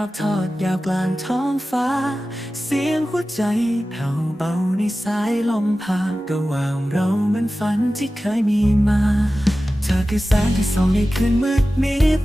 อบทอดยาวกลางท้องฟ้า เสียงหัวใจแผ่วเบาในสายลมพาก็ว่างเราเหมือนฝันที่เคยมีมา เธอคือแสงที่ส่องในคืนมืดมิด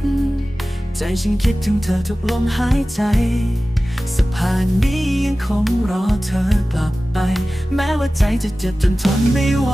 ใจฉันคิดถึงเธอทุกลมหายใจสะพานนี้ยังคงรอเธอกลับไป แม้ว่าใจจะเจ็บจนทนไม่ไหว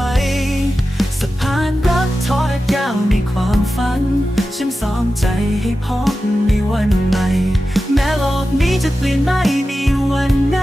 สะพานรักทอดยาวในความฝัน ฉันซ้อมใจให้พบในวันใหม่ ปลี่ยนไม่มีวันไหน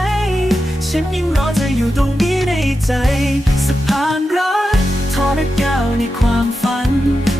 ฉันยังรอเธออยู่ตรงนี้ในใจสะพานรักทอดยาวในความฝัน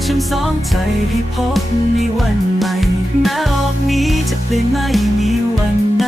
ฉันซ้อมใจให้พบในวันใหม่แม้ออกนี้จะเปลี่ยนไม่มีวันไหน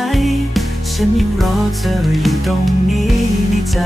ฉันยังรอเธออยู่ตรงนี้ในใจ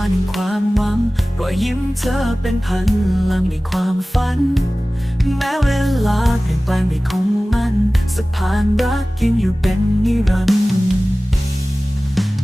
บนสะพานความหวังรอยยิ้มเธอเป็นพันลังในความฝัน แม้เวลาเปลี่ยนแปลงไม่คงมั่นสะพานรักยังอยู่เป็นนิรันดร์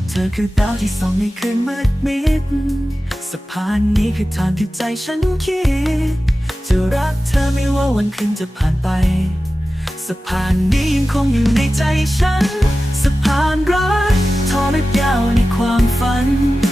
เธอคือดาวที่ส่องในคืนมืดมิดสะพานนี้คือทางที่ใจฉันคิดจะรักเธอไม่ว่าวันคืนจะผ่านไปสะพานนี้ยังคงอยู่ในใจฉันสะพานรัก ทอดยาวในความฝัน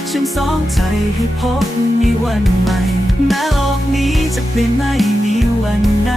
ฉันสองใจให้พบในวันใหม่ แม้โลกนี้จะเปลี่ยนไม่มีวันไหน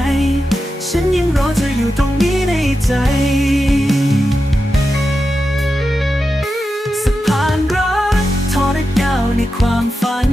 ฉันยังรอเธออยู่ตรงนี้ในใจสะพานรักทอดยาวในความฝัน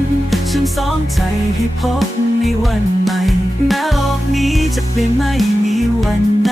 ฉันสองใจให้พบในวันใหม่ แม้โลกนี้จะเปลี่ยนไม่มีวันไหน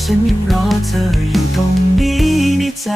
ฉันยังรอเธออยู่ตรงนี้ในใจ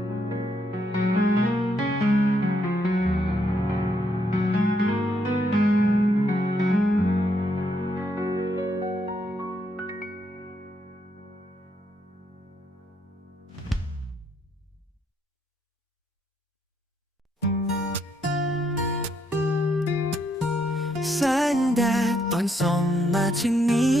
แสงแดดตอนส่องมาทางนี้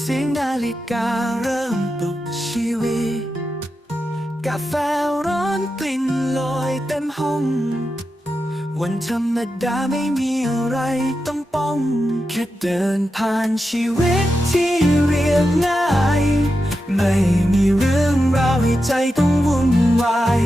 เสียงนาฬิกาเริ่มปลุกชีวิตกาแฟร้อนกลิ่นลอยเต็มห้อง วันธรรมดาไม่มีอะไรต้องป้อง แค่เดินผ่านชีวิตที่เรียบง่าย ไม่มีเรื่องราวให้ใจต้องวุ่นวาย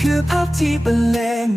คือภาพที่บรรเลง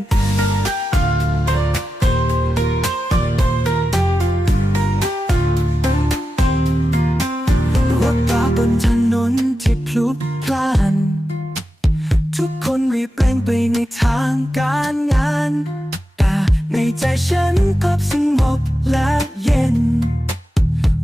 รถราบนถนนที่พลุกพล่าน ทุกคนรีบเร่งไปในทางการงาน แต่ในใจฉันกลับสงบและเย็น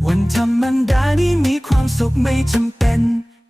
วันธรรมดานี้มีความสุขไม่จำเป็น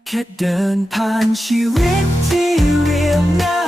แค่เดินผ่านชีวิตที่เรียบง่าย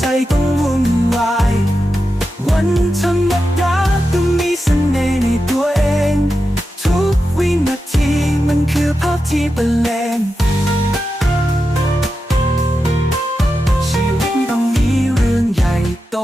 ใจต้องวุ่นวาย วันธรรมดาก็มีเสน่ห์ในตัวเอง ทุกวินาทีมันคือภาพที่บรรเลงชีวิตต้องมีเรื่องใหญ่โต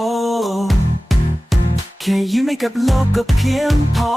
แค่ยิ้มให้กับโลกก็เพียงพอ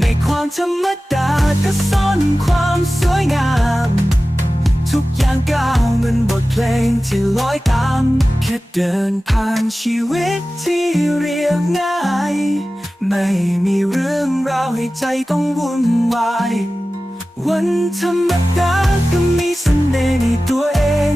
ในความธรรมดาก็ซ่อนความสวยงาม ทุกอย่างก้าวเหมือนบทเพลงที่ลอยตาม แค่เดินผ่านชีวิตที่เรียบง่าย ไม่มีเรื่องราวให้ใจต้องวุ่นวาย วันธรรมดาก็มีเสน่ห์ในตัวเอง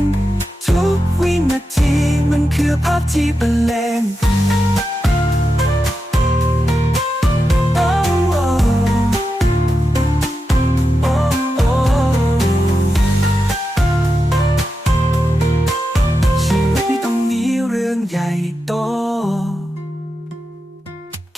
ทุกวินาทีมันคือภาพที่บรรเลง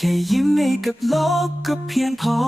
ค่ยิ้มให้กับโลกก็เพียงพอ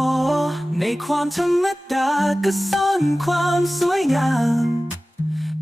ในความธรรมดาก็ซ่อนความสวยงาม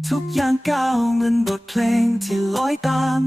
ทุกอย่างก้าวเหมือนบทเพลงที่ลอยตาม